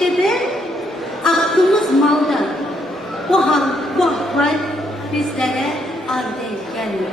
Alnımız secdede, aklımız malda. Bu hal, bu ahval bizlere ar değil gelmiyor.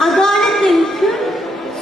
Adaletle hüküm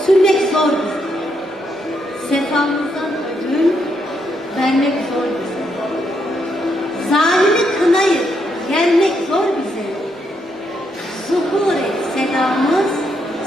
sürmek zor bize. Sefamızdan ödün vermek zor bize. Zalimi kınayıp gelmek zor bize. Zuhur et sedamız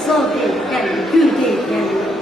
zor değil gelmiyor, gül değil gelmiyor.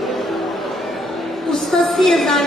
Ustası yazar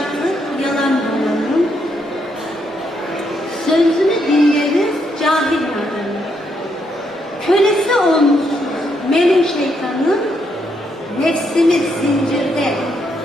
Nefsimiz zincirde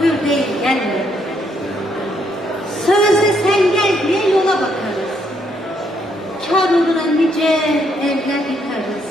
hür değil gelmiyor. Sözde sen gel diye yola bakarız. Kâr olura nice evler yıkarız.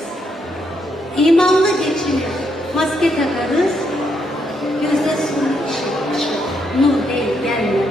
İmanlı geçinir, maske takarız. Suni ışık, ışık, nur değil gelmiyor.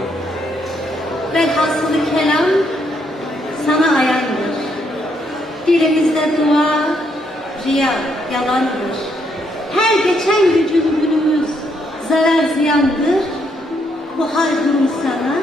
Velhasılı kelam sana ayandır. Dilimizde dua, riya, yalandır. Her geçen günümüz zarar ziyandır. Bu hal sana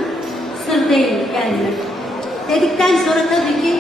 sır değil gelmiyor. Dedikten sonra tabii ki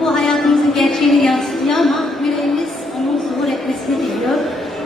bu hayatımızın gerçeğini yansıtıyor ama yüreğimiz onun zuhur etmesini biliyor.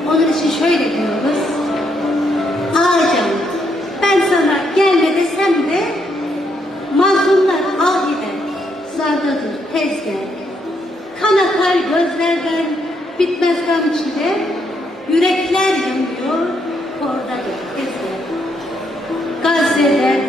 Onun için şöyle diyoruz. Ağacım ben sana gelme desem de mazlumlar al gider. Zardadır tez gel. Kan gözlerden bitmez gam içinde. Yürekler yanıyor gel. Gazze'de, Gazze'de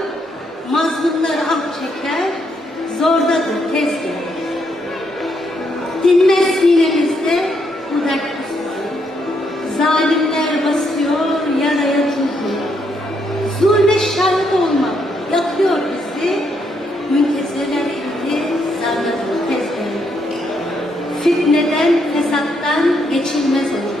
Fitneden, fesattan geçilmez oldu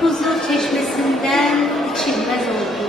huzur çeşmesinden içilmez oldu.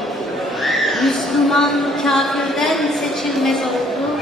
Müslüman kafirden seçilmez oldu.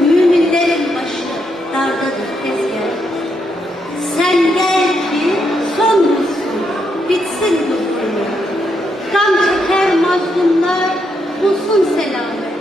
Müminlerin başı dardadır tezgah. Sen gel ki son bulsun, bitsin zulüm. Gam çeker mazlumlar, bulsun selamet.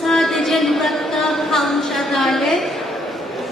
Sadece lügatta kalmış adalet,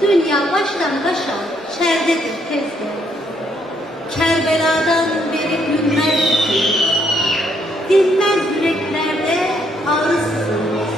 dünya baştan başa şerdedir tezgah. Kerbela'dan beri gülmez dinmez yüreklerde ağrı sızımız.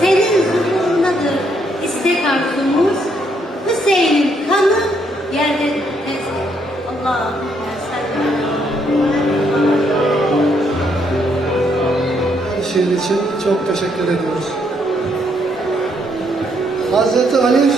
Senin zuhurundadır istek arzumuz, Hüseyin'in kanı yerdedir tezgah. Allahümme şiir için çok teşekkür ediyoruz. Hazreti Ali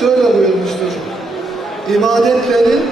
şöyle buyurmuştur. İbadetlerin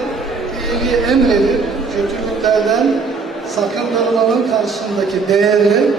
iyiliği emredip kötülüklerden sakındırmanın karşısındaki değeri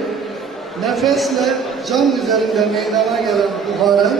nefesle cam üzerinde meydana gelen buharın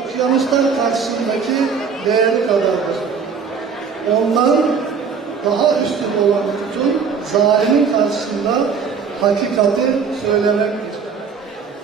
okyanuslar karşısındaki değeri kadardır. Ondan daha üstün olan tutun zalimin karşısında hakikati söylemektir.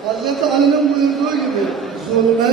Hz. Ali'nin buyurduğu gibi zulme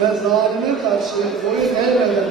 ve zalime karşı boyun eğmeden